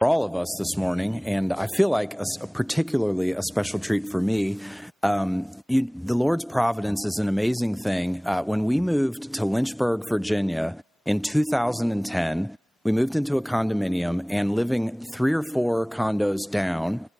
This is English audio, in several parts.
for all of us this morning, and I feel like a, a particularly a special treat for me. Um, you, the Lord's providence is an amazing thing. Uh, when we moved to Lynchburg, Virginia in 2010, we moved into a condominium, and living three or four condos down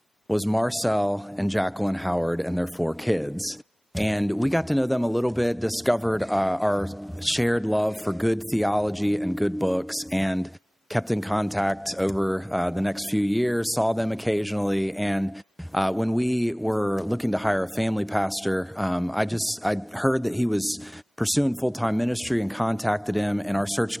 was Marcel and Jacqueline Howard and their four kids. And we got to know them a little bit, discovered uh, our shared love for good theology and good books, and kept in contact over uh, the next few years, saw them occasionally. And uh, when we were looking to hire a family pastor, um, I just I heard that he was pursuing full time ministry and contacted him. And our search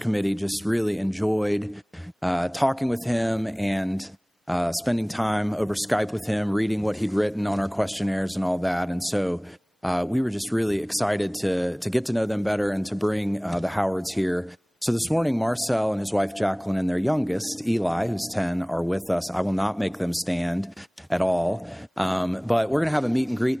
committee just really enjoyed uh, talking with him and uh, spending time over Skype with him, reading what he'd written on our questionnaires and all that. And so uh, we were just really excited to, to get to know them better and to bring uh, the Howards here. So this morning, Marcel and his wife Jacqueline and their youngest, Eli, who's 10, are with us. I will not make them stand at all. Um, but we're going to have a meet and greet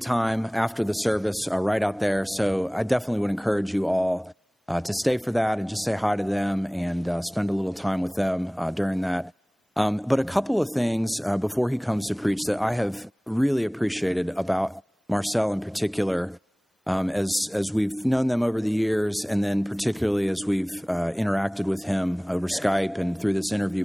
time after the service uh, right out there. So I definitely would encourage you all uh, to stay for that and just say hi to them and uh, spend a little time with them uh, during that. Um, but a couple of things uh, before he comes to preach that I have really appreciated about Marcel in particular, um, as, as we've known them over the years, and then particularly as we've uh, interacted with him over Skype and through this interview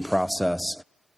process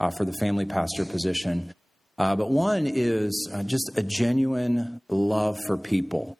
uh, for the family pastor position. Uh, but one is uh, just a genuine love for people.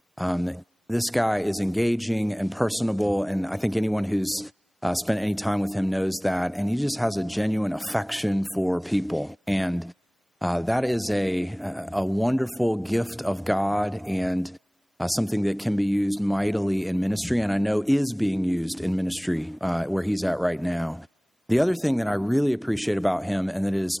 Um, this guy is engaging and personable, and I think anyone who's uh, spent any time with him knows that. And he just has a genuine affection for people. And uh, that is a, a wonderful gift of God and uh, something that can be used mightily in ministry, and I know is being used in ministry uh, where he's at right now. The other thing that I really appreciate about him and that is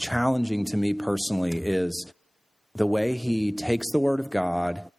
challenging to me personally is the way he takes the Word of God,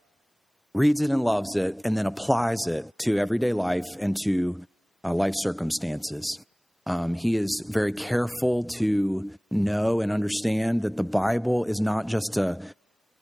reads it and loves it, and then applies it to everyday life and to uh, life circumstances. Um, he is very careful to know and understand that the Bible is not just a,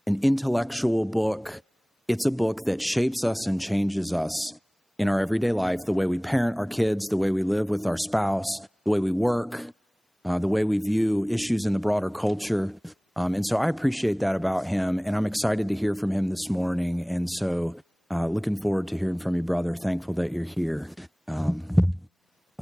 an intellectual book, it's a book that shapes us and changes us in our everyday life the way we parent our kids, the way we live with our spouse, the way we work, uh, the way we view issues in the broader culture. Um, and so I appreciate that about him, and I'm excited to hear from him this morning. And so, uh, looking forward to hearing from you, brother. Thankful that you're here. Um,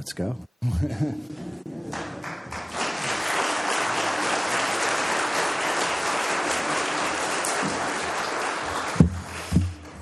Let's go.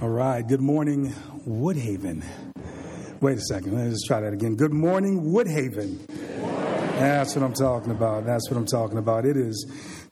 All right. Good morning, Woodhaven. Wait a second. Let's just try that again. Good morning, Woodhaven. That's what I'm talking about. That's what I'm talking about. It is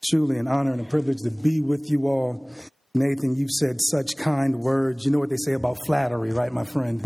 truly an honor and a privilege to be with you all. Nathan, you've said such kind words. You know what they say about flattery, right, my friend?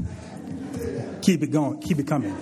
Keep it going. Keep it coming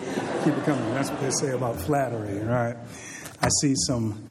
keep it coming. That's what they say about flattery, right? I see some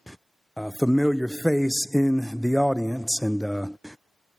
uh, familiar face in the audience, and uh,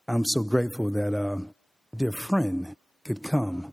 I'm so grateful that uh, dear friend could come.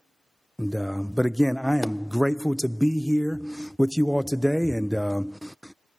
And, uh, but again, I am grateful to be here with you all today, and uh,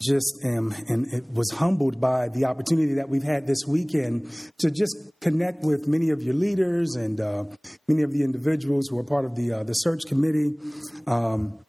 just am and it was humbled by the opportunity that we've had this weekend to just connect with many of your leaders and uh, many of the individuals who are part of the uh, the search committee. Um,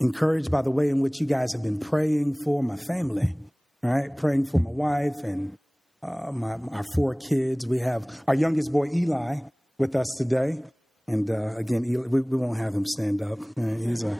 encouraged by the way in which you guys have been praying for my family, right? Praying for my wife and uh, my, our four kids. We have our youngest boy, Eli, with us today. And uh, again, Eli, we, we, won't have him stand up. He's, a,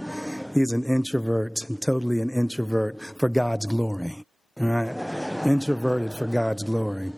he's an introvert, totally an introvert for God's glory. All right? Introverted for God's glory.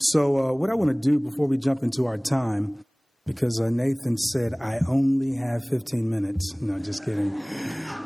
So, uh, what I want to do before we jump into our time because uh, Nathan said, I only have 15 minutes. No, just kidding.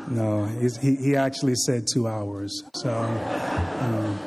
No, he, he actually said two hours. So, um,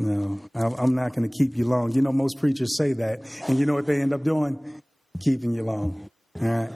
no, I'm not going to keep you long. You know, most preachers say that. And you know what they end up doing? Keeping you long. All right.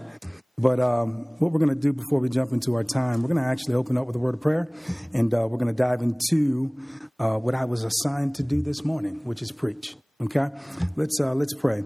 But um, what we're going to do before we jump into our time, we're going to actually open up with a word of prayer, and uh, we're going to dive into uh, what I was assigned to do this morning, which is preach. Okay, let's uh, let's pray.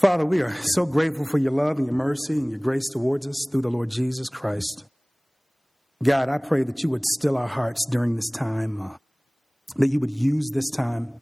Father, we are so grateful for your love and your mercy and your grace towards us through the Lord Jesus Christ. God, I pray that you would still our hearts during this time, uh, that you would use this time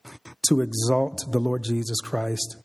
to exalt the Lord Jesus Christ.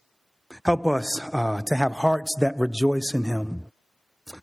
Help us uh, to have hearts that rejoice in him.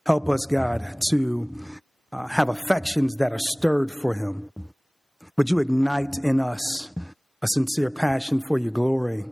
Help us, God, to uh, have affections that are stirred for Him. Would you ignite in us a sincere passion for your glory?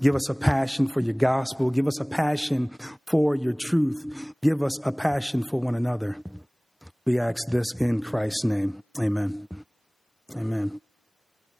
Give us a passion for your gospel. Give us a passion for your truth. Give us a passion for one another. We ask this in Christ's name. Amen. Amen.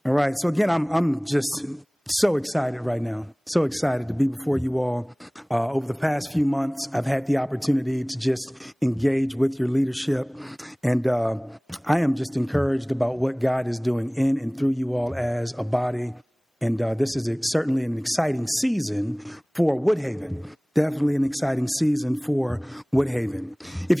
All right. So again, I'm I'm just so excited right now. So excited to be before you all. Uh, over the past few months, I've had the opportunity to just engage with your leadership. And uh, I am just encouraged about what God is doing in and through you all as a body. And uh, this is certainly an exciting season for Woodhaven. Definitely an exciting season for Woodhaven. If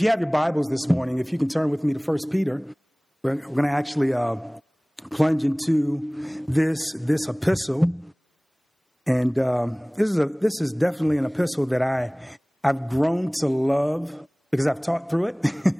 you have your Bibles this morning, if you can turn with me to First Peter, we're, going to actually uh, plunge into this this epistle, and um, this is a this is definitely an epistle that I I've grown to love because I've taught through it,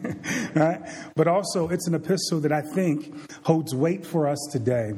right? But also, it's an epistle that I think holds weight for us today.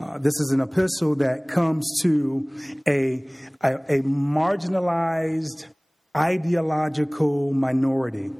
Uh, this is an epistle that comes to a, a, a marginalized ideological minority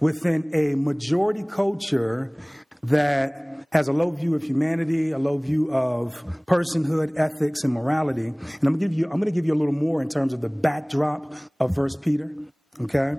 within a majority culture that has a low view of humanity, a low view of personhood, ethics, and morality. And I'm gonna give you, I'm gonna give you a little more in terms of the backdrop of First Peter. Okay,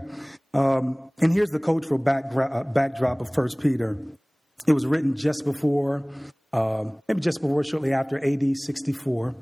um, and here's the cultural backdrop, uh, backdrop of First Peter. It was written just before, uh, maybe just before, shortly after AD 64.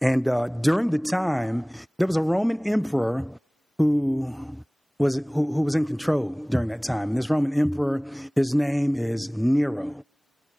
And uh, during the time, there was a Roman emperor who was who, who, was in control during that time. And this Roman emperor, his name is Nero.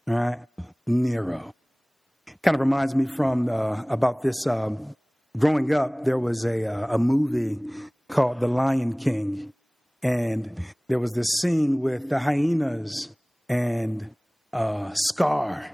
All right, Nero. Kind of reminds me from uh, about this. Um, growing up, there was a uh, a movie called The Lion King, and there was this scene with the hyenas and uh, Scar,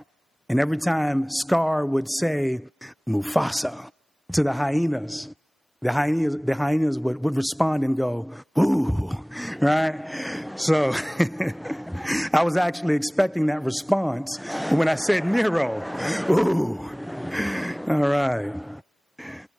and every time Scar would say Mufasa to the hyenas, the hyenas, the hyenas would, would respond and go, ooh, right? So I was actually expecting that response when I said Nero, ooh. All right.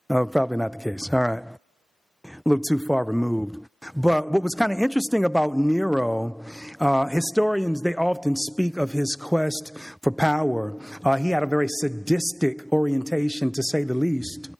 Oh, probably not the case. All right. A little too far removed. But what was kind of interesting about Nero, uh, historians, they often speak of his quest for power. Uh, he had a very sadistic orientation, to say the least.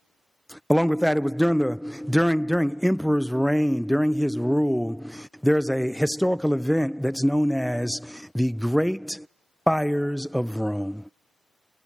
Along with that, it was during the during during emperor's reign, during his rule, there's a historical event that's known as the Great Fires of Rome.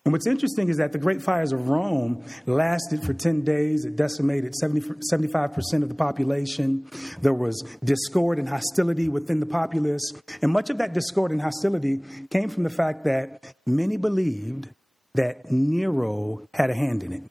And what's interesting is that the Great Fires of Rome lasted for 10 days. It decimated 70, 75% of the population. There was discord and hostility within the populace. And much of that discord and hostility came from the fact that many believed that Nero had a hand in it.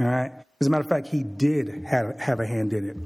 All right? As a matter of fact, he did have, have a hand in it.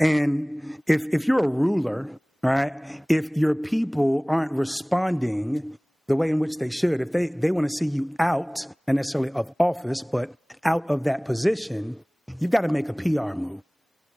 And if, if you're a ruler, right, if your people aren't responding the way in which they should, if they, they want to see you out, not necessarily of office, but out of that position, you've got to make a PR move.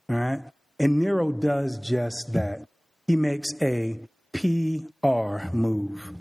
All right? And Nero does just that. He makes a PR move.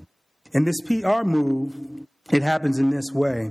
And this PR move, it happens in this way.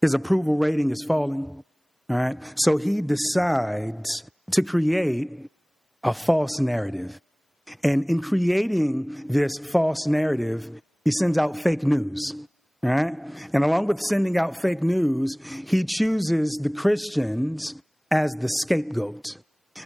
His approval rating is falling. All right. So he decides to create a false narrative. And in creating this false narrative, he sends out fake news. All right. And along with sending out fake news, he chooses the Christians as the scapegoat.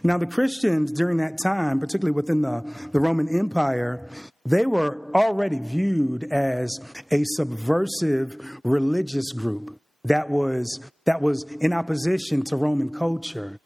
Now, the Christians during that time, particularly within the, the Roman Empire, they were already viewed as a subversive religious group that was that was in opposition to Roman culture.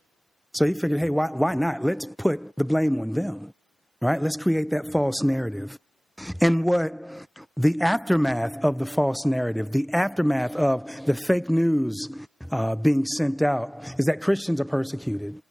So he figured, hey, why, why not? Let's put the blame on them. Right? Let's create that false narrative. And what the aftermath of the false narrative, the aftermath of the fake news uh, being sent out, is that Christians are persecuted.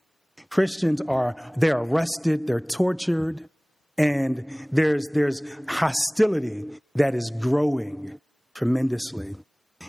Christians are they're arrested, they're tortured, and there's there's hostility that is growing tremendously.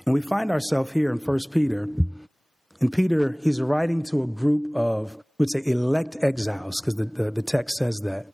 And we find ourselves here in First Peter. And Peter, he's writing to a group of, would say, elect exiles, because the, the, the text says that.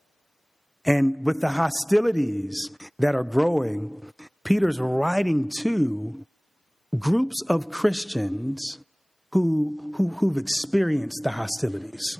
And with the hostilities that are growing, Peter's writing to groups of Christians who, who, who've experienced the hostilities.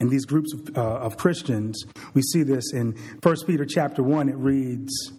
And these groups of, uh, of Christians. We see this in 1 Peter chapter 1. It reads,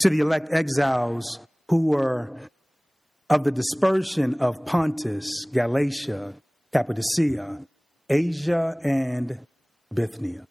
To the elect exiles who were of the dispersion of Pontus, Galatia, Cappadocia, Asia, and Bithynia.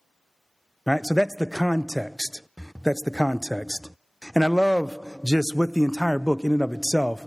Right? So that's the context. That's the context. And I love just with the entire book in and of itself,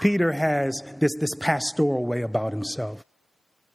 Peter has this, this pastoral way about himself.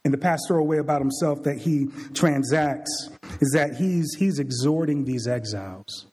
And the pastoral way about himself that he transacts is that he's, he's exhorting these exiles,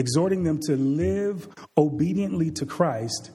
exhorting them to live obediently to Christ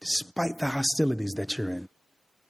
despite the hostilities that you're in.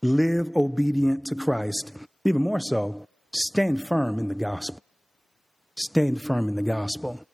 Live obedient to Christ. Even more so, stand firm in the gospel. Stand firm in the gospel.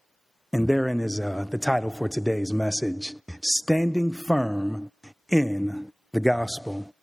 And therein is uh, the title for today's message Standing Firm in the Gospel.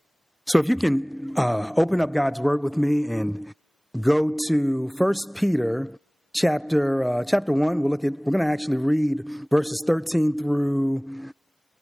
So if you can uh, open up God's Word with me and go to 1 Peter chapter, uh, chapter 1. We'll look at, we're going to actually read verses 13 through,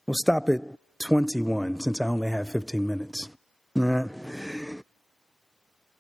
we'll stop at 21 since I only have 15 minutes. All right.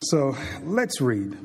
So let's read.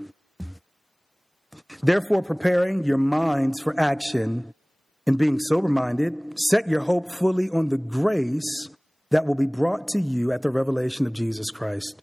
Therefore, preparing your minds for action and being sober minded, set your hope fully on the grace that will be brought to you at the revelation of Jesus Christ.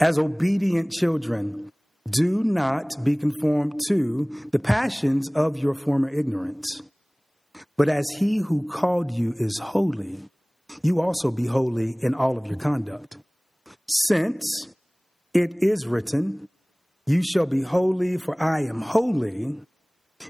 As obedient children, do not be conformed to the passions of your former ignorance. But as he who called you is holy, you also be holy in all of your conduct. Since it is written, you shall be holy, for I am holy.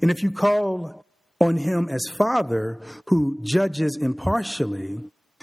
And if you call on him as Father, who judges impartially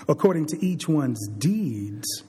according to each one's deeds,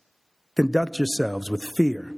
conduct yourselves with fear,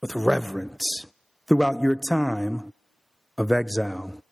with reverence throughout your time of exile,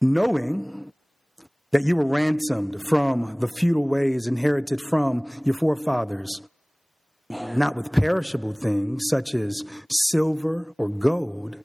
knowing that you were ransomed from the feudal ways inherited from your forefathers not with perishable things such as silver or gold,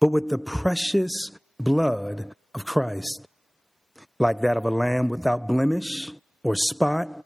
but with the precious blood of Christ, like that of a lamb without blemish or spot.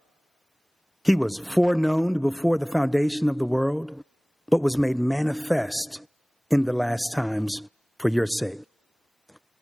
He was foreknown before the foundation of the world, but was made manifest in the last times for your sake,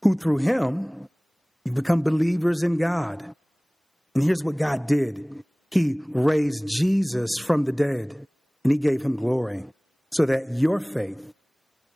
who through him you become believers in God. And here's what God did he raised Jesus from the dead and he gave him glory so that your faith,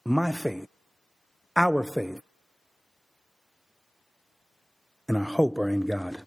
my faith, our faith, and our hope are in God.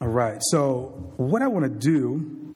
All right, so what I want to do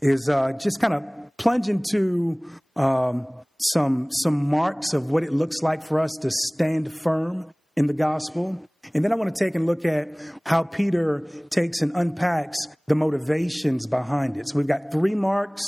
is uh, just kind of plunge into um, some, some marks of what it looks like for us to stand firm in the gospel. And then I want to take and look at how Peter takes and unpacks the motivations behind it. So we've got three marks,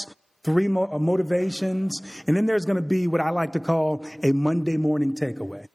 three mo- uh, motivations, and then there's going to be what I like to call a Monday morning takeaway.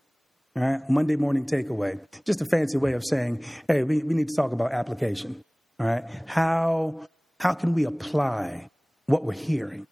All right, Monday morning takeaway. Just a fancy way of saying, hey, we, we need to talk about application. All right, how, how can we apply what we're hearing?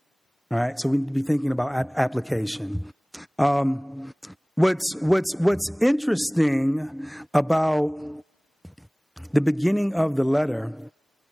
All right, so we need to be thinking about application. Um, What's, what's, what's interesting about the beginning of the letter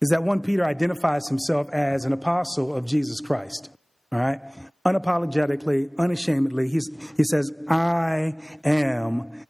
is that 1 Peter identifies himself as an apostle of Jesus Christ. All right? Unapologetically, unashamedly, he's, he says, I am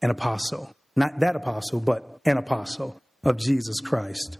an apostle. Not that apostle, but an apostle of Jesus Christ.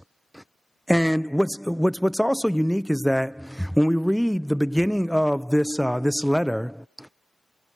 And what's, what's, what's also unique is that when we read the beginning of this, uh, this letter,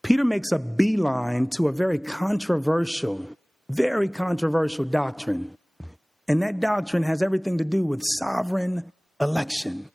Peter makes a beeline to a very controversial, very controversial doctrine. And that doctrine has everything to do with sovereign election.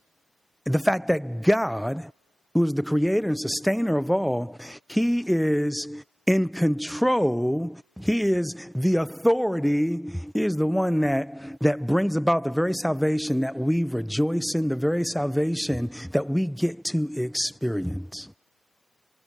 The fact that God, who is the creator and sustainer of all, he is in control. He is the authority. He is the one that, that brings about the very salvation that we rejoice in, the very salvation that we get to experience.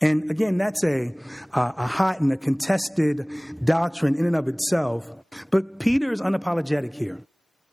And again, that's a, uh, a hot and a contested doctrine in and of itself. But Peter is unapologetic here.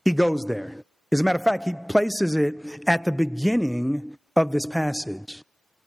He goes there. As a matter of fact, he places it at the beginning of this passage.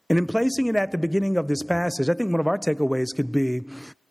And in placing it at the beginning of this passage, I think one of our takeaways could be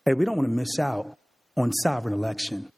hey, we don't want to miss out on sovereign election.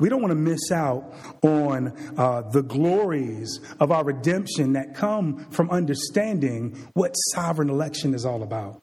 We don't want to miss out on uh, the glories of our redemption that come from understanding what sovereign election is all about.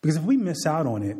Because if we miss out on it,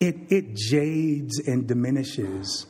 it, it jades and diminishes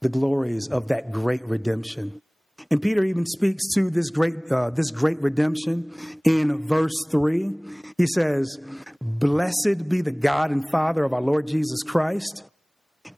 the glories of that great redemption. And Peter even speaks to this great, uh, this great redemption in verse 3. He says, Blessed be the God and Father of our Lord Jesus Christ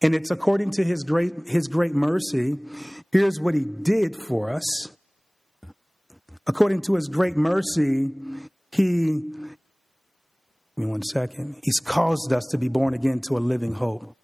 and it's according to his great, his great mercy. Here's what he did for us. According to his great mercy, he, give me one second, he's caused us to be born again to a living hope.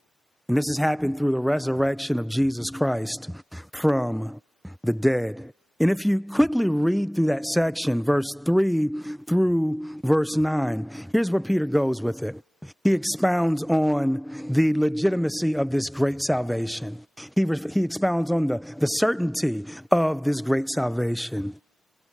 And this has happened through the resurrection of Jesus Christ from the dead. And if you quickly read through that section, verse 3 through verse 9, here's where Peter goes with it he expounds on the legitimacy of this great salvation. He, he expounds on the, the certainty of this great salvation.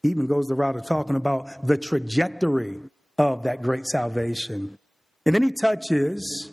He even goes the route of talking about the trajectory of that great salvation. And then he touches,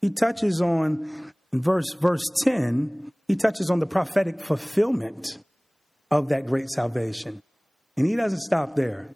he touches on in verse verse 10, he touches on the prophetic fulfillment of that great salvation. And he doesn't stop there.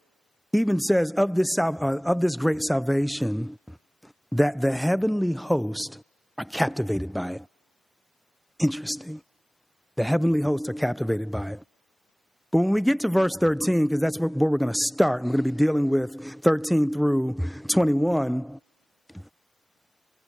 He even says of this, uh, of this great salvation, that the heavenly host are captivated by it. Interesting. The heavenly hosts are captivated by it. But when we get to verse 13, because that's where, where we're going to start, and we're going to be dealing with 13 through 21,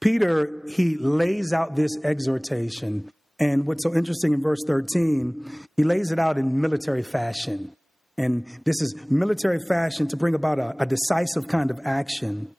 Peter, he lays out this exhortation. And what's so interesting in verse 13, he lays it out in military fashion. And this is military fashion to bring about a, a decisive kind of action.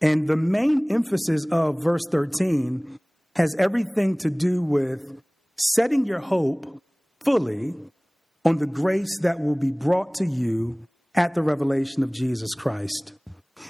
And the main emphasis of verse 13 has everything to do with setting your hope fully on the grace that will be brought to you at the revelation of Jesus Christ.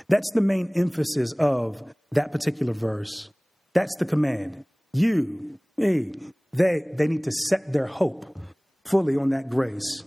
That's the main emphasis of that particular verse. That's the command. You, me, they, they need to set their hope fully on that grace.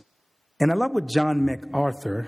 And I love what John MacArthur,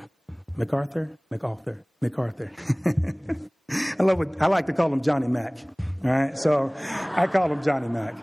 MacArthur, MacArthur, MacArthur. I love what I like to call him Johnny Mac. All right, so I call him Johnny Mac.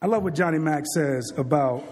I love what Johnny Mac says about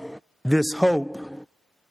this hope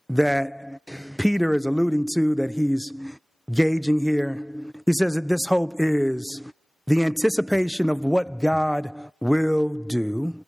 that Peter is alluding to, that he's gauging here. He says that this hope is the anticipation of what God will do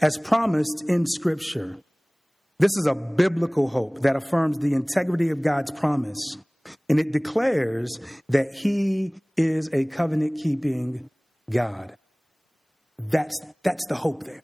as promised in Scripture. This is a biblical hope that affirms the integrity of God's promise and it declares that he is a covenant keeping God. That's, that's the hope there.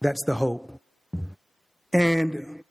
That's the hope. And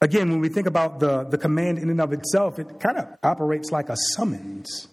again, when we think about the, the command in and of itself, it kind of operates like a summons.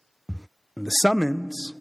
And the summons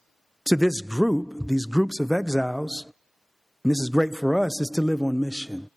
to this group, these groups of exiles, and this is great for us, is to live on mission.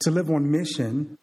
To live on mission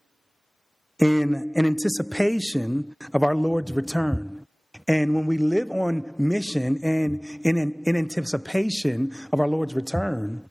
in an anticipation of our Lord's return. And when we live on mission and in, in anticipation of our Lord's return,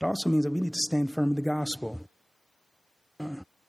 it also means that we need to stand firm in the gospel.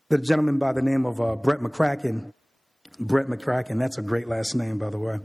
The gentleman by the name of uh, Brett McCracken, Brett McCracken, that's a great last name, by the way.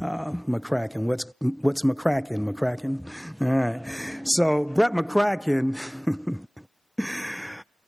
Uh, McCracken. What's, what's McCracken? McCracken? All right. So, Brett McCracken,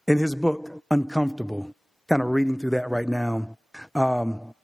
in his book, Uncomfortable, kind of reading through that right now. Um,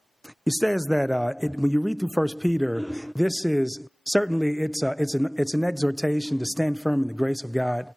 he says that uh, it, when you read through First Peter, this is certainly it's a, it's an it's an exhortation to stand firm in the grace of God,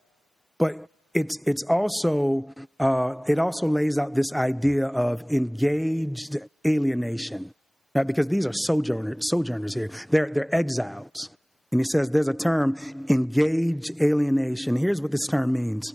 but it's it's also uh, it also lays out this idea of engaged alienation, right? Because these are sojourners sojourners here. They're they're exiles, and he says there's a term engaged alienation. Here's what this term means.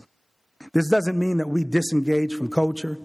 This doesn't mean that we disengage from culture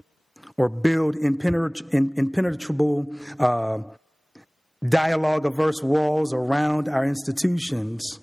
or build impenetrable uh, dialogue averse walls around our institutions.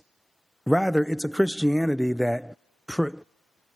Rather, it's a Christianity that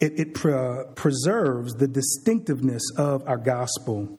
it, it pre- preserves the distinctiveness of our gospel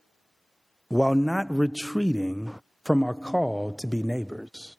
while not retreating from our call to be neighbors.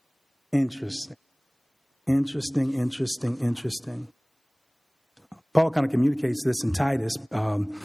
Interesting. Interesting, interesting, interesting. Paul kind of communicates this in Titus. Um,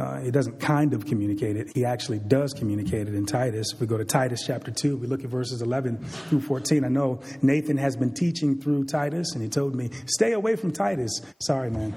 Uh, doesn't kind of communicate it. He actually does communicate it in Titus. If we go to Titus chapter 2, we look at verses 11 through 14. I know Nathan has been teaching through Titus, and he told me, stay away from Titus. Sorry, man.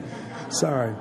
Sorry.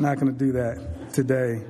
Not going to do that today.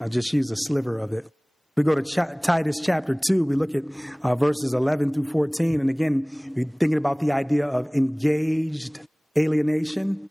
I just used a sliver of it. We go to Ch- Titus chapter 2, we look at uh, verses 11 through 14. And again, we're thinking about the idea of engaged alienation.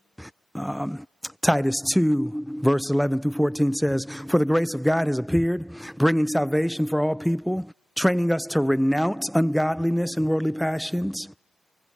Um, Titus 2, verse 11 through 14 says, For the grace of God has appeared, bringing salvation for all people, training us to renounce ungodliness and worldly passions,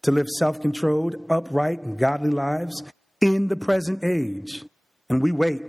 to live self controlled, upright, and godly lives in the present age. And we wait.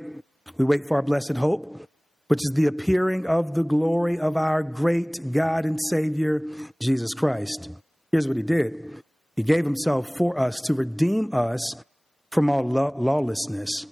We wait for our blessed hope, which is the appearing of the glory of our great God and Savior, Jesus Christ. Here's what he did He gave himself for us to redeem us from all lawlessness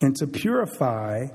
and to purify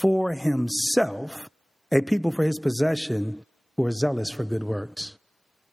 for himself a people for his possession who are zealous for good works.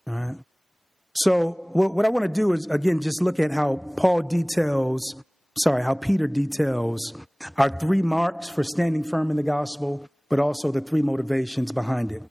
All right. So, what I want to do is, again, just look at how Paul details, sorry, how Peter details our three marks for standing firm in the gospel, but also the three motivations behind it.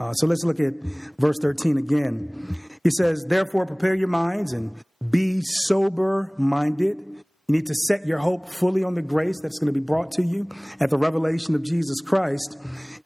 Uh, so let's look at verse 13 again. He says, Therefore, prepare your minds and be sober minded. You need to set your hope fully on the grace that's going to be brought to you at the revelation of Jesus Christ.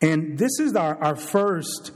And this is our, our first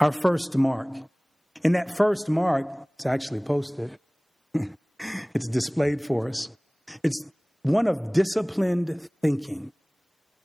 our first mark. And that first mark, it's actually posted. it's displayed for us. It's one of disciplined thinking.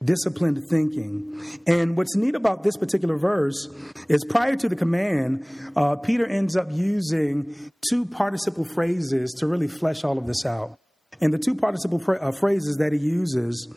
Disciplined thinking. And what's neat about this particular verse is prior to the command, uh, Peter ends up using two participle phrases to really flesh all of this out. And the two participle fra- uh, phrases that he uses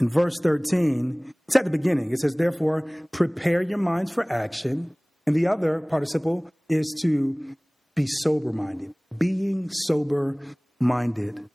in verse 13, it's at the beginning. It says, Therefore, prepare your minds for action. And the other participle is to be sober minded, being sober minded.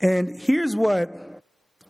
And here's what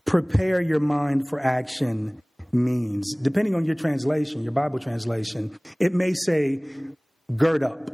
prepare your mind for action means. Depending on your translation, your Bible translation, it may say gird up,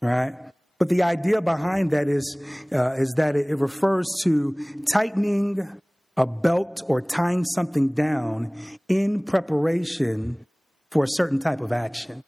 right? But the idea behind that is, uh, is that it, refers to tightening a belt or tying something down in preparation for a certain type of action.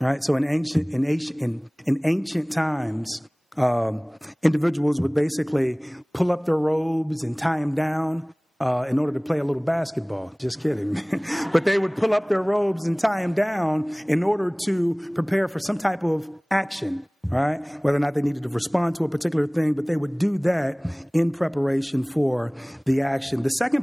Right? So in ancient, in ancient, in, in ancient times, um, individuals would basically pull up their robes and tie them down uh, in order to play a little basketball. Just kidding. but they would pull up their robes and tie them down in order to prepare for some type of action, right? Whether or not they needed to respond to a particular thing, but they would do that in preparation for the action. The second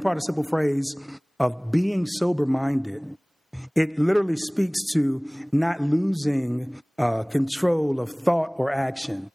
participle phrase of being sober minded. It literally speaks to not losing uh, control of thought or action.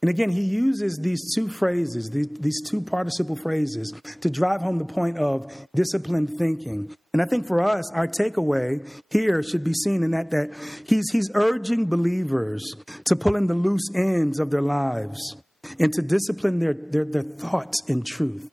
And again, he uses these two phrases, these two participle phrases, to drive home the point of disciplined thinking. And I think for us, our takeaway here should be seen in that, that he's, he's urging believers to pull in the loose ends of their lives and to discipline their, their, their thoughts in truth.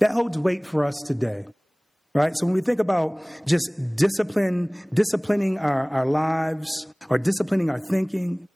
That holds weight for us today. Right? So when we think about just discipline, disciplining our, our lives or disciplining our thinking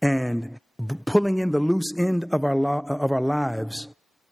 and pulling in the loose end of our, lo- uh, of our lives.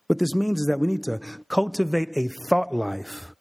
What this means is that we need to cultivate a thought life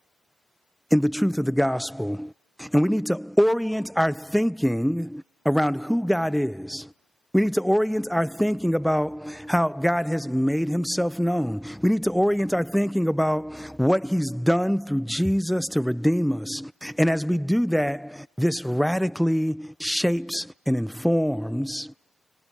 in the truth of the gospel. And we need to orient our thinking around who God is. We need to orient our thinking about how God has made himself known. We need to orient our thinking about what he's done through Jesus to redeem us. And as we do that, this radically shapes and informs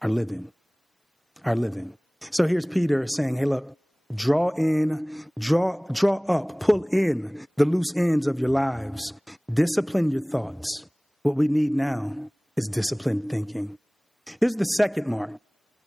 our living. Our living. So here's Peter saying, hey, look, draw in, draw, draw up, pull in the loose ends of your lives. Discipline your thoughts. What we need now is disciplined thinking. Here's the second mark.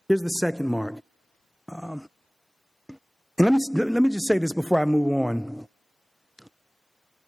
Here's the second mark. Um, and let me, let me just say this before I move on.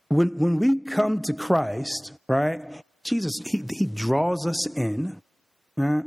When, when we come to Christ, right, Jesus, he, he draws us in. Right?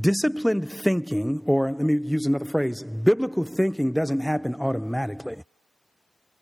Disciplined thinking, or let me use another phrase, biblical thinking doesn't happen automatically.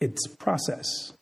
It's process.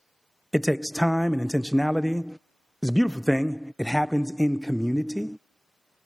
It takes time and intentionality. It's a beautiful thing. It happens in community.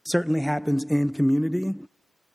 Certainly happens in community.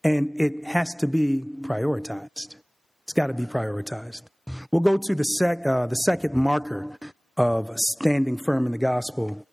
And it has to be prioritized. It's got to be prioritized. We'll go to the, sec, uh, the second marker of standing firm in the gospel.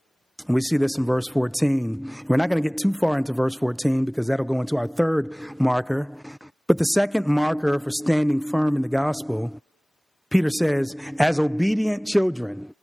We see this in verse 14. We're not going to get too far into verse 14 because that'll go into our third marker. But the second marker for standing firm in the gospel, Peter says, as obedient children.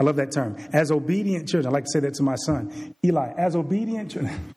I love that term. As obedient children. I like to say that to my son, Eli, as obedient children.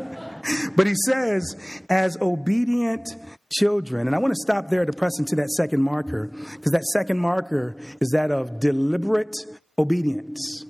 but he says, as obedient children. And I want to stop there to press into that second marker, because that second marker is that of deliberate obedience.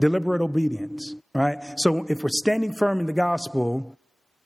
Deliberate obedience, right? So if we're standing firm in the gospel,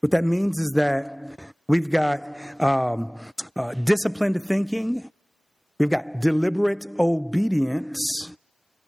what that means is that we've got um, uh, disciplined thinking, we've got deliberate obedience,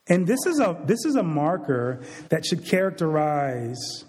and this is a this is a marker that should characterize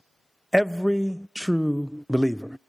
every true believer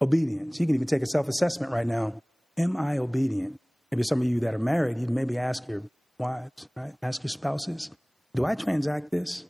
obedience. You can even take a self assessment right now. Am I obedient? Maybe some of you that are married, you maybe ask your wives, right? Ask your spouses, do I transact this?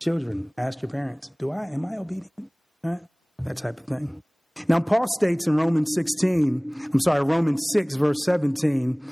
Children, ask your parents, do I, am I obedient? Right? That type of thing. Now, Paul states in Romans 16, I'm sorry, Romans 6, verse 17,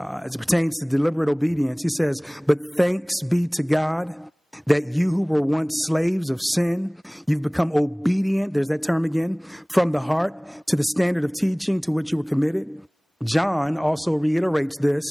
uh, as it pertains to deliberate obedience, he says, But thanks be to God that you who were once slaves of sin, you've become obedient, there's that term again, from the heart to the standard of teaching to which you were committed. John also reiterates this,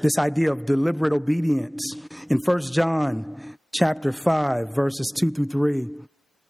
this idea of deliberate obedience in 1 John chapter 5, verses 2 through 3.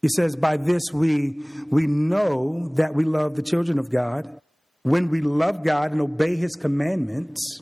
He says, By this we we know that we love the children of God, when we love God and obey his commandments.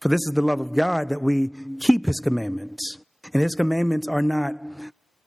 For this is the love of God that we keep his commandments and his commandments are not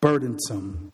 burdensome.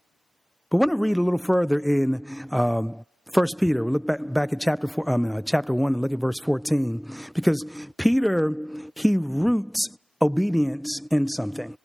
But I want to read a little further in um, 1 Peter. We look back, back at chapter, four, um, uh, chapter 1 and look at verse 14. Because Peter, he roots obedience in something.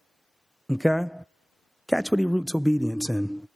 Okay? Catch what he roots obedience in.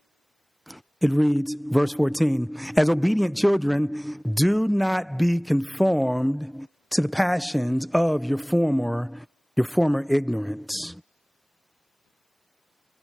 It reads, verse 14, as obedient children, do not be conformed to the passions of your former, your former ignorance.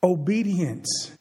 Obedience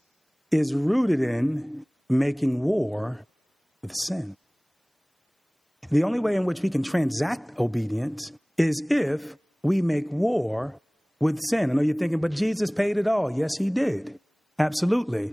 is rooted in making war with sin. The only way in which we can transact obedience is if we make war with sin. I know you're thinking, but Jesus paid it all. Yes, he did. Absolutely.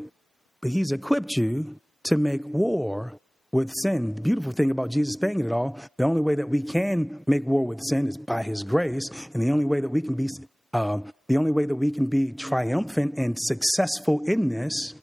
But he's equipped you to make war with sin. The beautiful thing about Jesus paying it all, the only way that we can make war with sin is by his grace. And the only way that we can be um, the only way that we can be triumphant and successful in this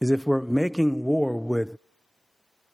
is if we're making war with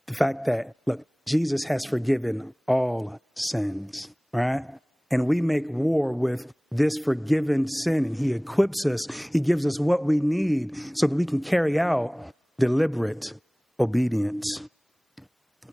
the fact that, look, Jesus has forgiven all sins, right? And we make war with this forgiven sin, and He equips us, He gives us what we need so that we can carry out deliberate obedience.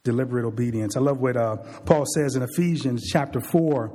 Deliberate obedience. I love what uh, Paul says in Ephesians chapter 4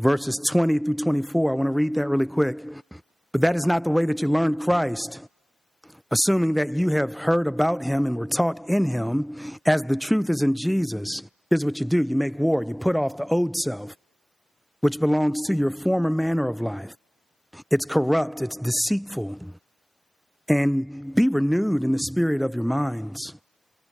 verses 20 through 24. I want to read that really quick. But that is not the way that you learned Christ, assuming that you have heard about him and were taught in him, as the truth is in Jesus. Here's what you do you make war, you put off the old self, which belongs to your former manner of life. It's corrupt, it's deceitful. And be renewed in the spirit of your minds.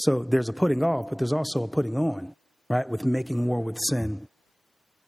So there's a putting off, but there's also a putting on, right? With making war with sin.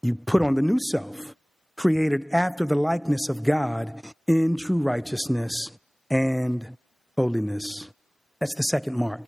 You put on the new self, created after the likeness of God in true righteousness and holiness. That's the second mark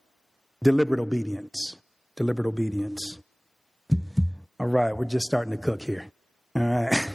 deliberate obedience. Deliberate obedience. All right, we're just starting to cook here. All right.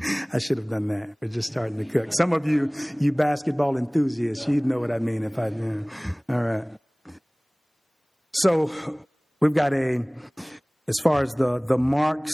I should have done that. We're just starting to cook. Some of you, you basketball enthusiasts, you'd know what I mean if I. Yeah. All right. So we've got a as far as the, the marks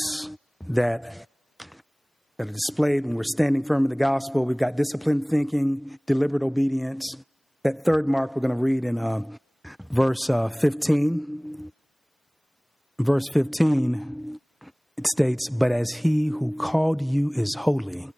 that, that are displayed when we're standing firm in the gospel, we've got disciplined thinking, deliberate obedience. That third mark we're going to read in uh, verse uh, 15. Verse 15, it states, But as he who called you is holy,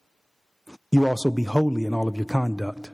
you also be holy in all of your conduct.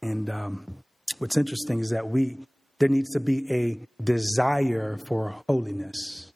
And um, what's interesting is that we there needs to be a desire for holiness.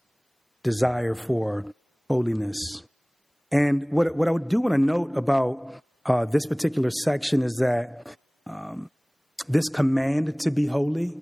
Desire for holiness. And what, what I do want to note about uh, this particular section is that um, this command to be holy,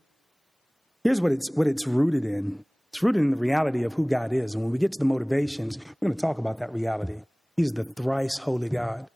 here's what it's, what it's rooted in. It's rooted in the reality of who God is. And when we get to the motivations, we're going to talk about that reality. He's the thrice holy God.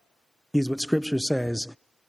He's what Scripture says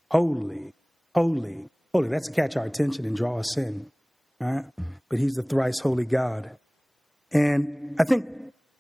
holy, holy, holy. That's to catch our attention and draw us in. Right? But He's the thrice holy God. And I think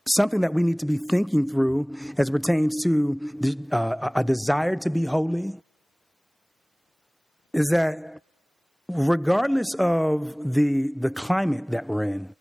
something that we need to be thinking through as pertains to uh, a desire to be holy is that regardless of the, the climate that we're in,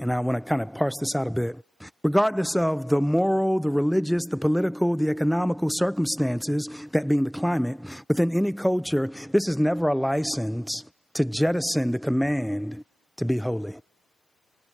and I want to kind of parse this out a bit, regardless of the moral, the religious, the political, the economical circumstances, that being the climate, within any culture, this is never a license to jettison the command to be holy.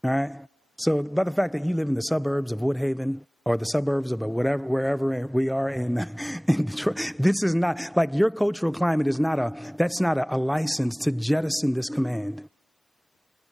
All right? So, by the fact that you live in the suburbs of Woodhaven or the suburbs of whatever, wherever we are in, in Detroit, this is not like your cultural climate is not a, that's not a, a license to jettison this command.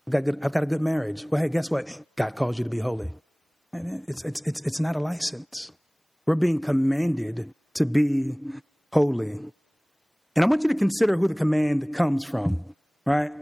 I've got, good, I've got a good marriage. Well, hey, guess what? God calls you to be holy. It's, it's, it's, it's not a license. We're being commanded to be holy. And I want you to consider who the command comes from, right?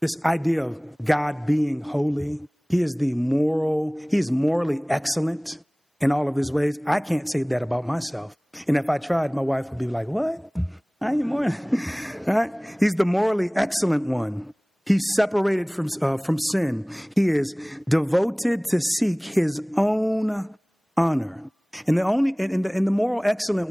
This idea of God being holy he is the moral, he is morally excellent in all of his ways. I can't say that about myself. And if I tried, my wife would be like, What? I ain't more. right? He's the morally excellent one. He's separated from, uh, from sin. He is devoted to seek his own honor. And the only and the, and the moral excellent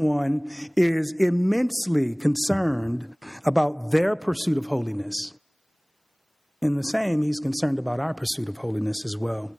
one is immensely concerned about their pursuit of holiness. In the same, he's concerned about our pursuit of holiness as well.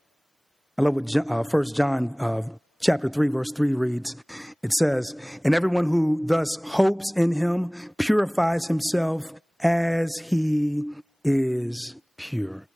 I love what uh, 1 John uh, chapter 3 verse 3 reads. It says, "And everyone who thus hopes in him purifies himself as he is pure."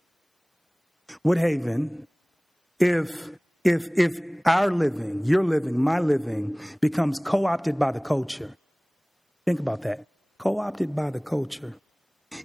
Woodhaven, if if if our living, your living, my living becomes co-opted by the culture. Think about that. Co-opted by the culture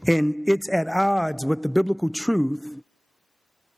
and it's at odds with the biblical truth,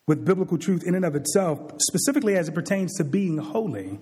with biblical truth in and of itself, specifically as it pertains to being holy,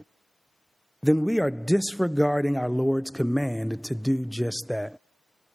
then we are disregarding our Lord's command to do just that.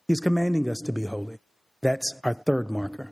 He's commanding us to be holy. That's our third marker.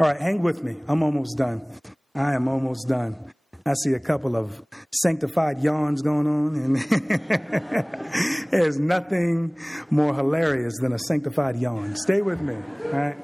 All right, hang with me. I'm almost done. I am almost done. I see a couple of sanctified yawns going on, and there's nothing more hilarious than a sanctified yawn. Stay with me, all right?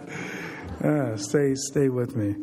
Uh, stay, stay with me.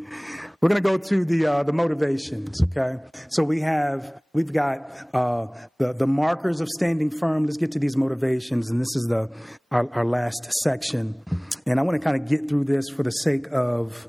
We're going to go to the uh, the motivations. Okay, so we have we've got uh, the the markers of standing firm. Let's get to these motivations, and this is the our, our last section. And I want to kind of get through this for the sake of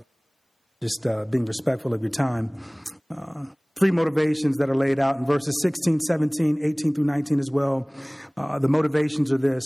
just uh, being respectful of your time. Uh, three motivations that are laid out in verses 16, 17, 18 through 19 as well. Uh, the motivations are this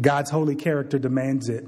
God's holy character demands it.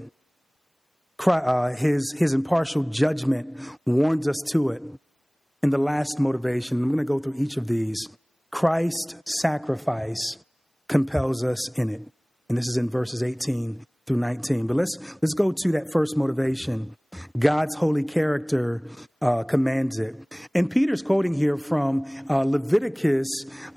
Uh, his, his impartial judgment warns us to it. And the last motivation, I'm going to go through each of these. Christ's sacrifice compels us in it. And this is in verses 18 through 19. But let's let's go to that first motivation. God's holy character uh, commands it. And Peter's quoting here from uh, Leviticus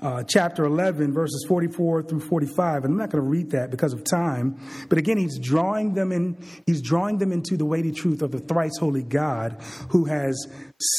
uh, chapter 11, verses 44 through 45. And I'm not going to read that because of time. But again, he's drawing them in. He's drawing them into the weighty truth of the thrice holy God, who has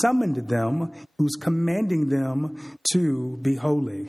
summoned them, who's commanding them to be holy.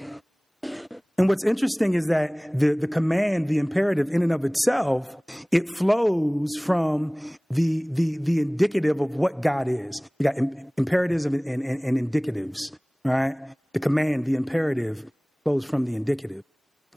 And what's interesting is that the, the command, the imperative in and of itself, it flows from the, the, the indicative of what God is. You got imperatives and, and, and indicatives, right? The command, the imperative flows from the indicative,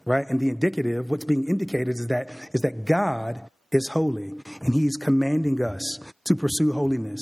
right? And the indicative, what's being indicated is that, is that God is holy and he's commanding us to pursue holiness.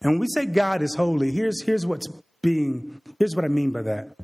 And when we say God is holy, here's, here's what's being, here's what I mean by that.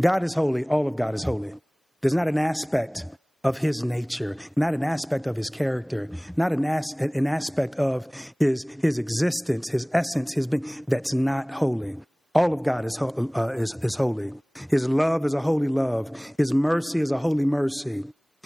God is holy. All of God is holy. There's not an aspect of his nature, not an aspect of his character, not an, as, an aspect of his, his existence, his essence, his being that's not holy. All of God is, uh, is, is holy. His love is a holy love. His mercy is a holy mercy.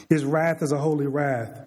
His wrath is a holy wrath.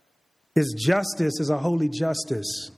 His justice is a holy justice.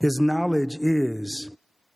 His knowledge is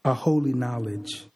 a holy knowledge.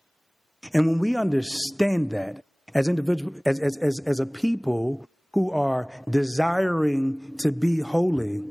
And when we understand that, as individual as, as, as, as a people who are desiring to be holy,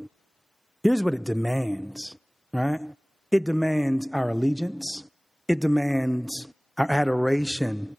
here's what it demands, right? It demands our allegiance, it demands our adoration,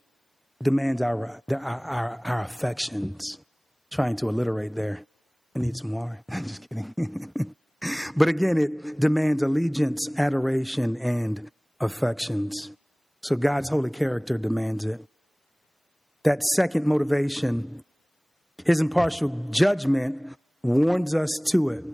demands our, our, our, our affections. Trying to alliterate there. I need some water. I'm just kidding. but again, it demands allegiance, adoration, and affections. So God's holy character demands it. That second motivation, his impartial judgment, warns us to it.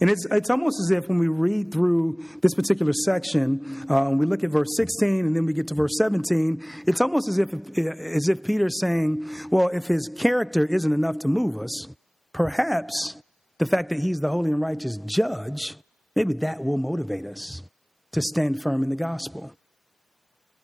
And it's, it's almost as if when we read through this particular section, uh, we look at verse 16 and then we get to verse 17, it's almost as if, as if Peter's saying, well, if his character isn't enough to move us, perhaps the fact that he's the holy and righteous judge, maybe that will motivate us to stand firm in the gospel.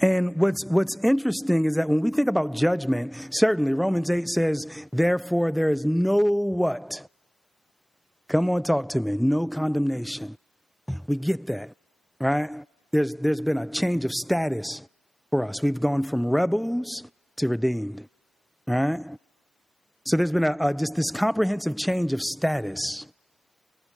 And what's, what's interesting is that when we think about judgment, certainly Romans 8 says, therefore there is no what? Come on, talk to me. No condemnation. We get that, right? There's, there's been a change of status for us. We've gone from rebels to redeemed, right? So there's been a, a, just this comprehensive change of status.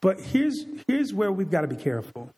But here's, here's where we've got to be careful,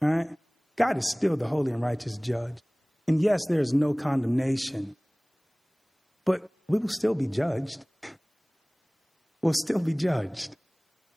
right? God is still the holy and righteous judge. And yes, there is no condemnation, but we will still be judged. We'll still be judged.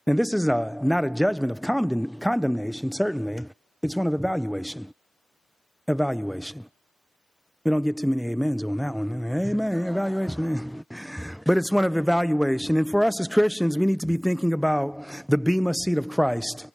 And this is a, not a judgment of condemn, condemnation, certainly. It's one of evaluation. Evaluation. We don't get too many amens on that one. Amen. Evaluation. But it's one of evaluation. And for us as Christians, we need to be thinking about the Bema seat of Christ.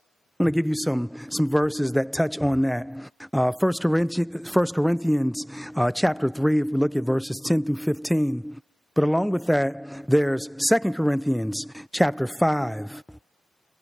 I'm going to give you some, some verses that touch on that. Uh, 1 Corinthians, 1 Corinthians uh, chapter 3, if we look at verses 10 through 15. But along with that, there's 2 Corinthians chapter 5,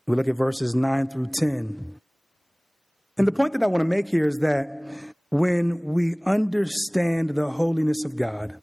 we look at verses 9 through 10. And the point that I want to make here is that when we understand the holiness of God,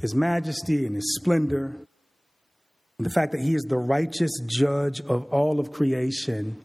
His majesty and His splendor, and the fact that He is the righteous judge of all of creation,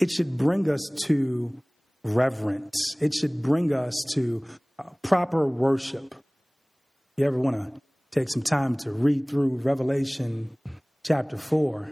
it should bring us to reverence. It should bring us to uh, proper worship. You ever want to take some time to read through Revelation chapter 4?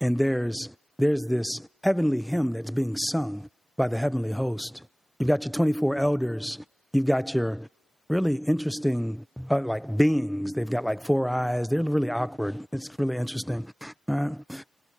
and there's there's this heavenly hymn that's being sung by the heavenly host. You've got your 24 elders. You've got your really interesting uh, like beings. They've got like four eyes. They're really awkward. It's really interesting. Uh,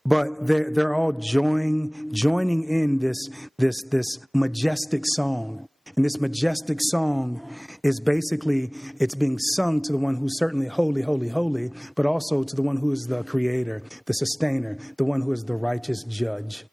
but they're, they're all joining, joining in this, this, this majestic song and this majestic song is basically it's being sung to the one who's certainly holy, holy, holy, but also to the one who is the creator, the sustainer, the one who is the righteous judge.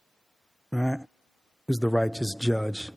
Right? Who's the righteous judge.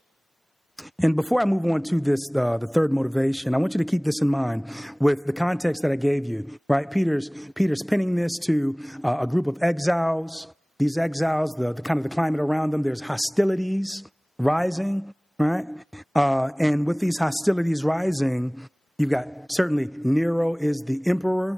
And before I move on to this, uh, the third motivation, I want you to keep this in mind with the context that I gave you. Right, Peter's Peter's pinning this to uh, a group of exiles. These exiles, the, the kind of the climate around them, there's hostilities rising right? Uh, and with these hostilities rising, you've got certainly Nero is the emperor.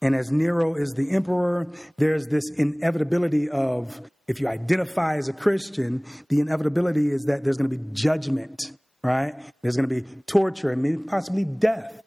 And as Nero is the emperor, there's this inevitability of, if you identify as a Christian, the inevitability is that there's going to be judgment, right? There's going to be torture and maybe possibly death.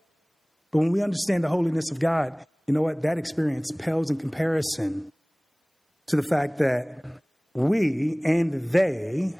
But when we understand the holiness of God, you know what? That experience pales in comparison to the fact that we and they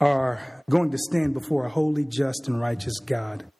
are going to stand before a holy, just, and righteous God.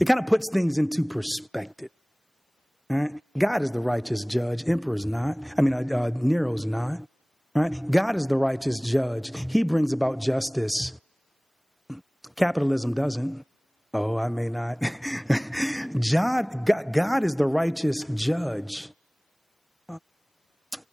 It kind of puts things into perspective. Right? God is the righteous judge. Emperor's not. I mean, uh, uh, Nero's not. Right? God is the righteous judge. He brings about justice. Capitalism doesn't. Oh, I may not. God, God, God is the righteous judge.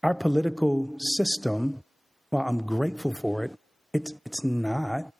Our political system, well, I'm grateful for it, it's, it's not.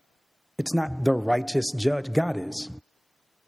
It's not the righteous judge. God is.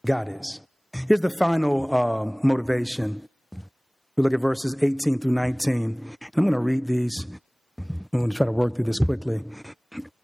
God is. Here's the final uh, motivation. We look at verses 18 through 19. And I'm going to read these. I'm going to try to work through this quickly.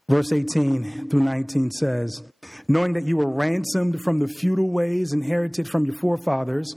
Verse 18 through 19 says, Knowing that you were ransomed from the futile ways inherited from your forefathers,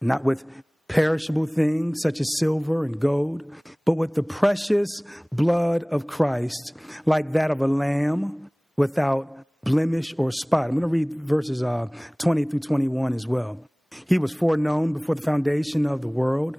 not with perishable things such as silver and gold, but with the precious blood of Christ, like that of a lamb without blemish or spot. I'm going to read verses uh, 20 through 21 as well. He was foreknown before the foundation of the world,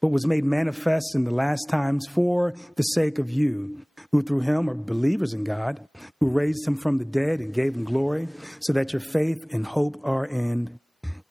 but was made manifest in the last times for the sake of you, who through him are believers in God, who raised him from the dead and gave him glory, so that your faith and hope are in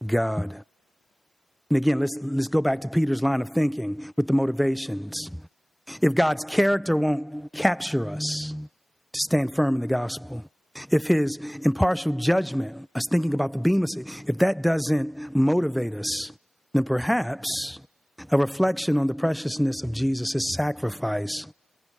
God. And again, let's, let's go back to Peter's line of thinking with the motivations. If God's character won't capture us to stand firm in the gospel, if his impartial judgment, us thinking about the Bema seat, if that doesn't motivate us, then perhaps a reflection on the preciousness of Jesus' sacrifice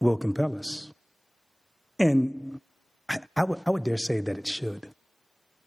will compel us. And I, would, I would dare say that it should.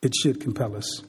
It should compel us.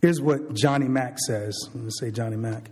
Here's what Johnny Mack says. Let me say Johnny Mack.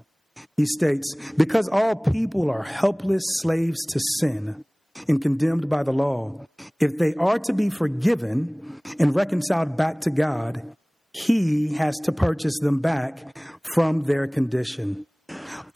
He states, Because all people are helpless slaves to sin and condemned by the law, if they are to be forgiven and reconciled back to God, He has to purchase them back from their condition.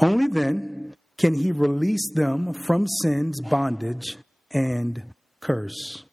Only then can He release them from sin's bondage and curse.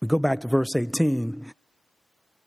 We go back to verse 18.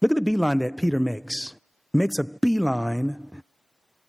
Look at the beeline that Peter makes. He makes a beeline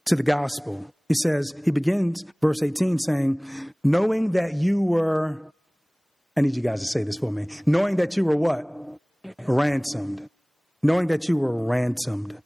to the gospel. He says, he begins verse 18 saying, knowing that you were, I need you guys to say this for me, knowing that you were what? Ransomed. Knowing that you were ransomed.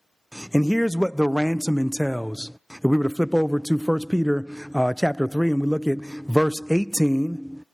And here's what the ransom entails. If we were to flip over to 1 Peter uh, chapter 3 and we look at verse 18,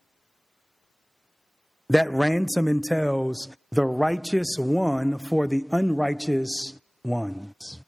that ransom entails the righteous one for the unrighteous ones.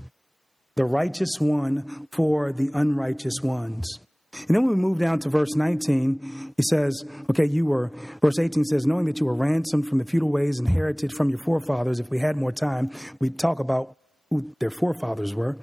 The righteous one for the unrighteous ones. And then when we move down to verse 19, he says, okay, you were, verse 18 says, knowing that you were ransomed from the futile ways inherited from your forefathers. If we had more time, we'd talk about who their forefathers were,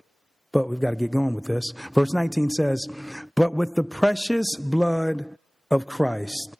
but we've got to get going with this. Verse 19 says, but with the precious blood of Christ.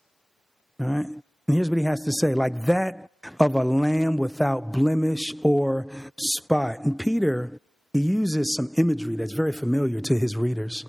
All right? And here's what he has to say like that of a lamb without blemish or spot. And Peter, he uses some imagery that's very familiar to his readers,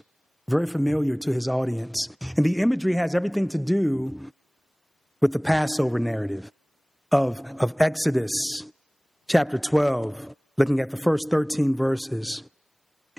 very familiar to his audience. And the imagery has everything to do with the Passover narrative of, of Exodus chapter 12, looking at the first 13 verses.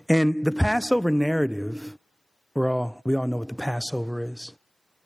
And the Passover narrative, we're all, we all know what the Passover is.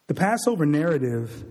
The Passover narrative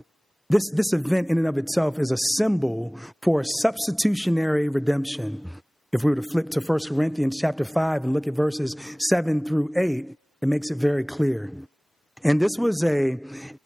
this, this event, in and of itself, is a symbol for a substitutionary redemption. If we were to flip to 1 Corinthians chapter 5 and look at verses 7 through 8, it makes it very clear. And this was a,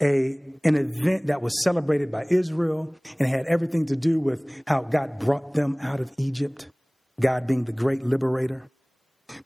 a, an event that was celebrated by Israel and had everything to do with how God brought them out of Egypt, God being the great liberator.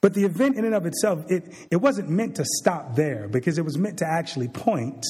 But the event in and of itself, it, it wasn't meant to stop there because it was meant to actually point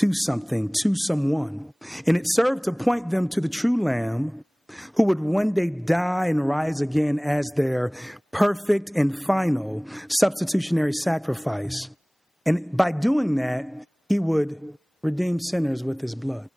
to something, to someone. And it served to point them to the true Lamb who would one day die and rise again as their perfect and final substitutionary sacrifice. And by doing that, he would redeem sinners with his blood.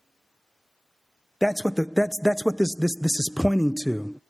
That's what, the, that's, that's what this, this, this is pointing to.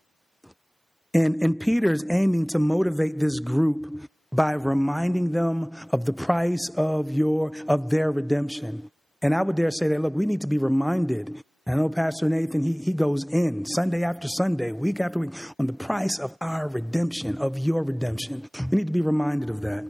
And, and Peter is aiming to motivate this group by reminding them of the price of your of their redemption. And I would dare say that, look, we need to be reminded. I know Pastor Nathan, he, he goes in Sunday after Sunday, week after week, on the price of our redemption, of your redemption. We need to be reminded of that.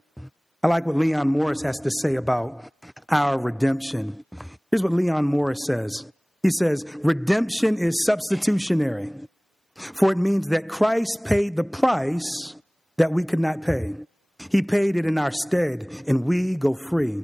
I like what Leon Morris has to say about our redemption. Here's what Leon Morris says He says, Redemption is substitutionary, for it means that Christ paid the price that we could not pay. He paid it in our stead, and we go free.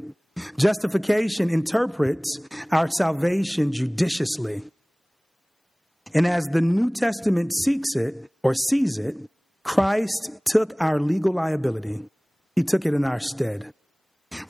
Justification interprets our salvation judiciously. And as the New Testament seeks it or sees it, Christ took our legal liability, he took it in our stead.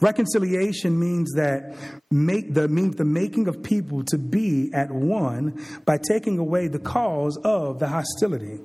Reconciliation means that make the means the making of people to be at one by taking away the cause of the hostility.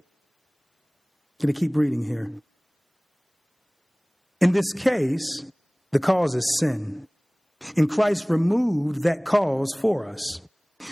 Can I keep reading here? In this case, the cause is sin. And Christ removed that cause for us.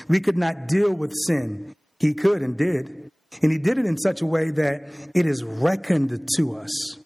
We could not deal with sin. He could and did. And he did it in such a way that it is reckoned to us.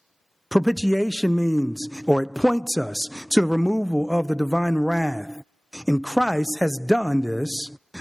Propitiation means, or it points us to the removal of the divine wrath. And Christ has done this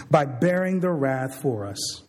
by bearing the wrath for us.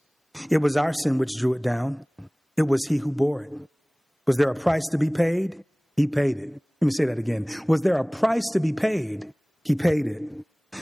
It was our sin which drew it down, it was he who bore it. Was there a price to be paid? He paid it. Let me say that again. Was there a price to be paid? He paid it.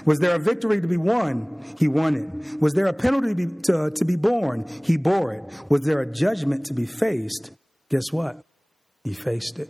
Was there a victory to be won? He won it. Was there a penalty to be, to, to be borne? He bore it. Was there a judgment to be faced? Guess what? He faced it.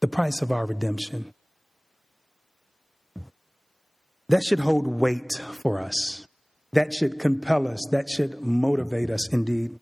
The price of our redemption. That should hold weight for us. That should compel us. That should motivate us indeed.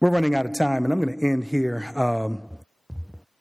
We're running out of time, and I'm going to end here. Um,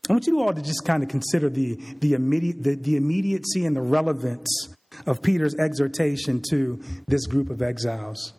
I want you all to just kind of consider the, the, immediate, the, the immediacy and the relevance of Peter's exhortation to this group of exiles.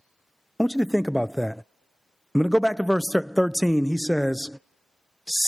I want you to think about that. I'm going to go back to verse 13. He says,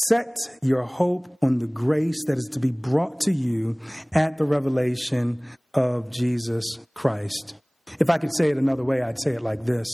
Set your hope on the grace that is to be brought to you at the revelation of Jesus Christ. If I could say it another way, I'd say it like this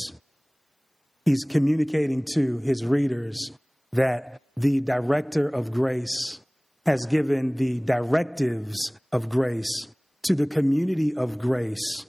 He's communicating to his readers that the director of grace has given the directives of grace to the community of grace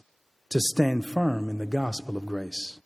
to stand firm in the gospel of grace.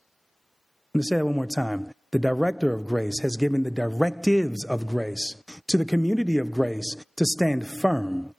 I'm going to say that one more time. The director of grace has given the directives of grace to the community of grace to stand firm.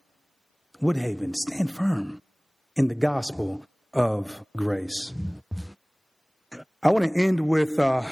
Woodhaven, stand firm in the gospel of grace. I want to end with uh,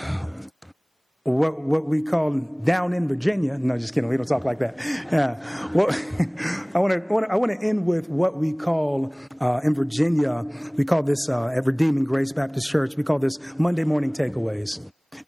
what what we call down in Virginia. No, just kidding. We don't talk like that. Yeah. Well, I want to I want to end with what we call uh, in Virginia. We call this uh, at Redeeming Grace Baptist Church. We call this Monday morning takeaways.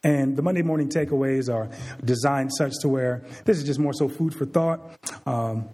And the Monday morning takeaways are designed such to where this is just more so food for thought. Um,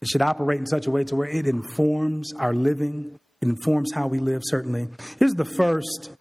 it should operate in such a way to where it informs our living. It informs how we live. Certainly. Here's the first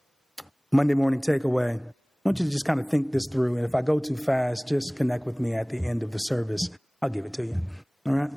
Monday morning takeaway. I want you to just kind of think this through. And if I go too fast, just connect with me at the end of the service. I'll give it to you. All right?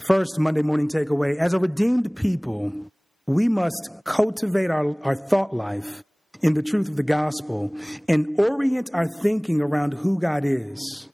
First, Monday morning takeaway. As a redeemed people, we must cultivate our, our thought life in the truth of the gospel and orient our thinking around who God is.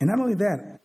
And not only that,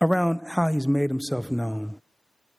around how he's made himself known,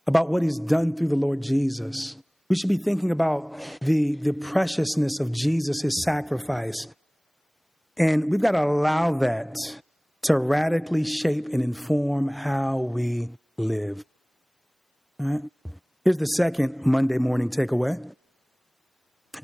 about what he's done through the Lord Jesus we should be thinking about the, the preciousness of Jesus, his sacrifice. And we've got to allow that to radically shape and inform how we live. All right? Here's the second Monday morning takeaway.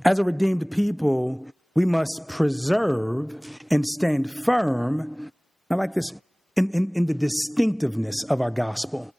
As a redeemed people, we must preserve and stand firm. I like this in, in, in the distinctiveness of our gospel.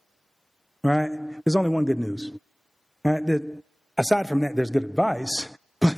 Right? There's only one good news. Right? The, aside from that, there's good advice, but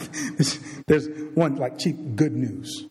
there's one like cheap good news.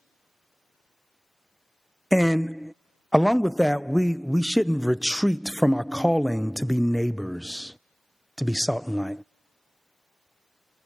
And along with that, we, we shouldn't retreat from our calling to be neighbors, to be salt and light.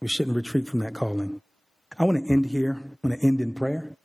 We shouldn't retreat from that calling. I want to end here. I want to end in prayer.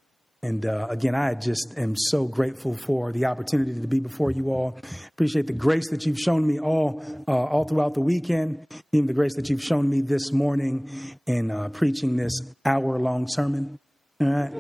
And uh, again, I just am so grateful for the opportunity to be before you all. Appreciate the grace that you've shown me all uh, all throughout the weekend, even the grace that you've shown me this morning in uh, preaching this hour long sermon. All right,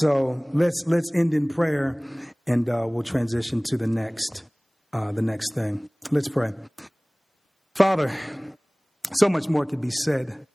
so let's let's end in prayer, and uh, we'll transition to the next uh, the next thing. Let's pray. Father, so much more could be said.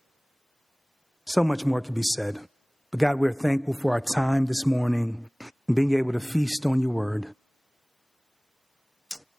So much more could be said. But God, we're thankful for our time this morning and being able to feast on your word.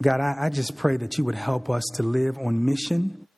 God, I, I just pray that you would help us to live on mission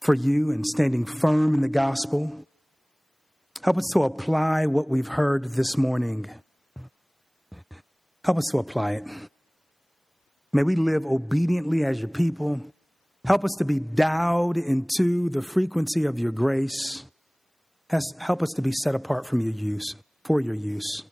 for you and standing firm in the gospel. Help us to apply what we've heard this morning. Help us to apply it. May we live obediently as your people. Help us to be dialed into the frequency of your grace. Help us to be set apart from your use, for your use.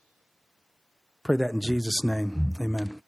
Pray that in Jesus' name. Amen.